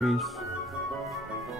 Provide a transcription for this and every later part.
trees.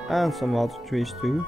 And some other trees too.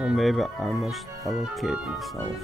Or maybe I must allocate myself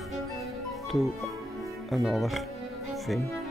to another thing.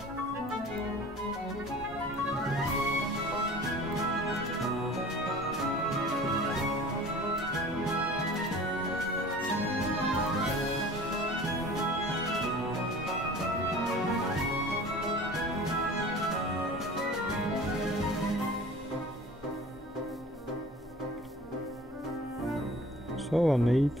Zo, dan niet.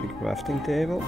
De crafting table.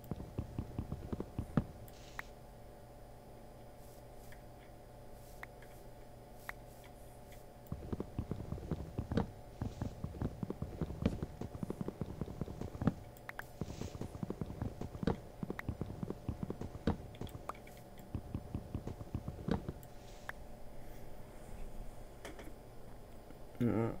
Mm.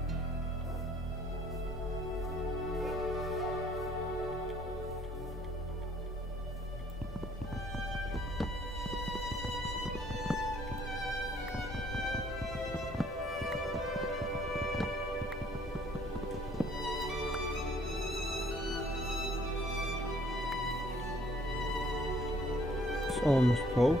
Almost broke.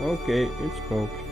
Okay, it's broke.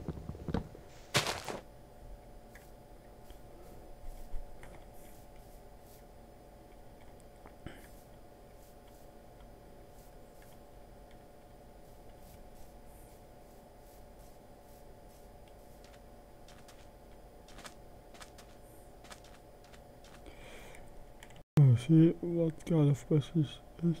See what kind of questions it's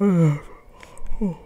I have. Oh.